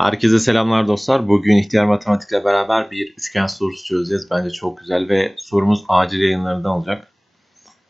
Herkese selamlar dostlar. Bugün ihtiyar matematikle beraber bir üçgen sorusu çözeceğiz. Bence çok güzel ve sorumuz acil yayınlarından olacak.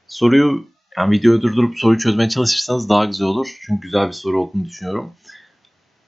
Soruyu yani videoyu durdurup soruyu çözmeye çalışırsanız daha güzel olur. Çünkü güzel bir soru olduğunu düşünüyorum.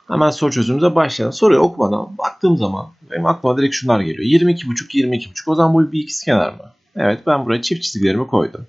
Hemen soru çözümümüze başlayalım. Soruyu okumadan baktığım zaman benim aklıma direkt şunlar geliyor. 22,5 22,5 o zaman bu bir ikizkenar mı? Evet ben buraya çift çizgilerimi koydum.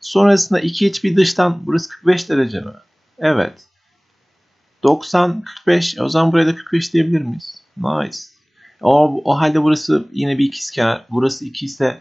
Sonrasında iki iç bir dıştan burası 45 derece mi? Evet. 90, 45. O zaman buraya da 45 diyebilir miyiz? Nice. O, o halde burası yine bir ikizkenar. Burası 2 ise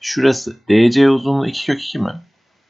şurası. DC uzunluğu 2 kök 2 mi?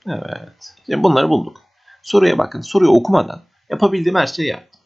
Evet. Şimdi bunları bulduk. Soruya bakın. Soruyu okumadan yapabildiğim her şeyi yaptım.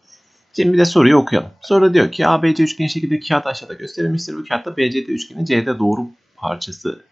Şimdi bir de soruyu okuyalım. Soruda diyor ki ABC üçgeni şekilde kağıt aşağıda gösterilmiştir. Bu kağıtta BCD üçgeni CD doğru parçası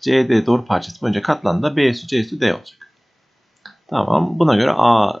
CD doğru parçası boyunca katlandığında B üstü C üstü D olacak. Tamam. Buna göre A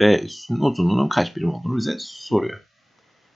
B üstünün uzunluğunun kaç birim olduğunu bize soruyor.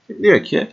Şimdi diyor ki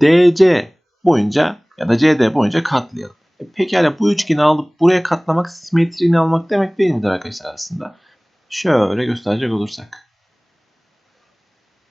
DC boyunca ya da CD boyunca katlayalım. E pekala bu üçgeni alıp buraya katlamak simetriğini almak demek değil midir arkadaşlar aslında? Şöyle gösterecek olursak.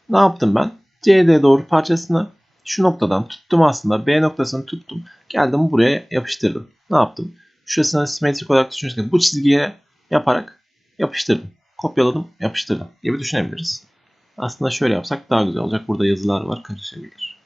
Ne yaptım ben? CD doğru parçasını şu noktadan tuttum aslında. B noktasını tuttum. Geldim buraya yapıştırdım. Ne yaptım? Şurasını simetrik olarak düşünürseniz bu çizgiye yaparak yapıştırdım kopyaladım, yapıştırdım gibi düşünebiliriz. Aslında şöyle yapsak daha güzel olacak. Burada yazılar var, karışabilir.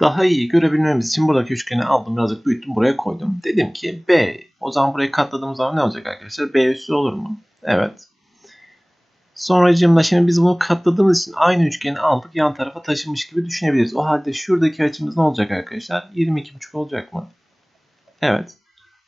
Daha iyi görebilmemiz için buradaki üçgeni aldım, birazcık büyüttüm, buraya koydum. Dedim ki B, o zaman burayı katladığımız zaman ne olacak arkadaşlar? B üssü olur mu? Evet. Sonracığımda şimdi biz bunu katladığımız için aynı üçgeni aldık, yan tarafa taşımış gibi düşünebiliriz. O halde şuradaki açımız ne olacak arkadaşlar? 22,5 olacak mı? Evet.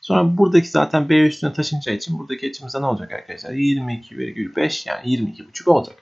Sonra buradaki zaten B üstüne taşınacağı için buradaki açımızda ne olacak arkadaşlar? 22,5 yani 22,5 olacak.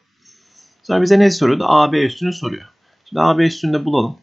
Sonra bize ne soruyordu? AB üstünü soruyor. Şimdi AB üstünü de bulalım.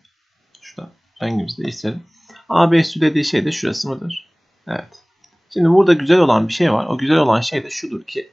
Şurada rengimizi değiştirelim. AB üstü dediği şey de şurası mıdır? Evet. Şimdi burada güzel olan bir şey var. O güzel olan şey de şudur ki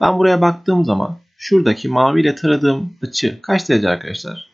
ben buraya baktığım zaman şuradaki maviyle taradığım açı kaç derece arkadaşlar?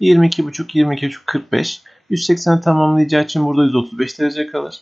22,5, 22,5, 45. 180 tamamlayacağı için burada 135 derece kalır.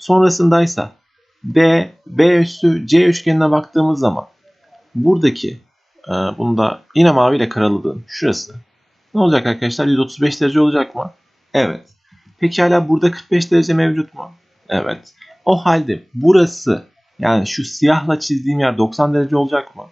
Sonrasındaysa B, B üssü C üçgenine baktığımız zaman buradaki e, bunu da yine maviyle karaladığım şurası ne olacak arkadaşlar? 135 derece olacak mı? Evet. Peki hala burada 45 derece mevcut mu? Evet. O halde burası yani şu siyahla çizdiğim yer 90 derece olacak mı?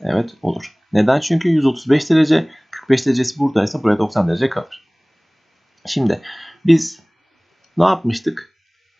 Evet olur. Neden? Çünkü 135 derece 45 derecesi buradaysa buraya 90 derece kalır. Şimdi biz ne yapmıştık?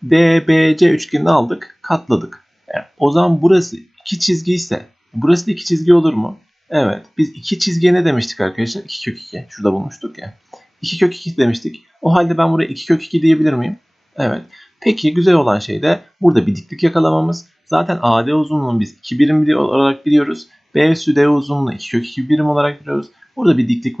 DBC üçgenini aldık, katladık. Yani o zaman burası iki çizgi ise burası da iki çizgi olur mu? Evet. Biz iki çizgiye ne demiştik arkadaşlar? 2 kök 2. Şurada bulmuştuk ya. 2 kök 2 demiştik. O halde ben buraya 2 kök 2 diyebilir miyim? Evet. Peki güzel olan şey de burada bir diklik yakalamamız. Zaten AD uzunluğunu biz 2 birim olarak biliyoruz. B üssü D uzunluğunu 2 kök 2 birim olarak biliyoruz. Burada bir diklik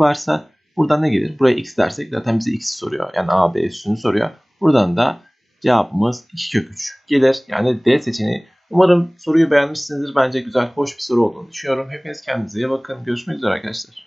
varsa buradan ne gelir? Buraya x dersek zaten bize x soruyor. Yani AB üssünü soruyor. Buradan da Cevabımız 2 kök 3 gelir. Yani D seçeneği. Umarım soruyu beğenmişsinizdir. Bence güzel, hoş bir soru olduğunu düşünüyorum. Hepiniz kendinize iyi bakın. Görüşmek üzere arkadaşlar.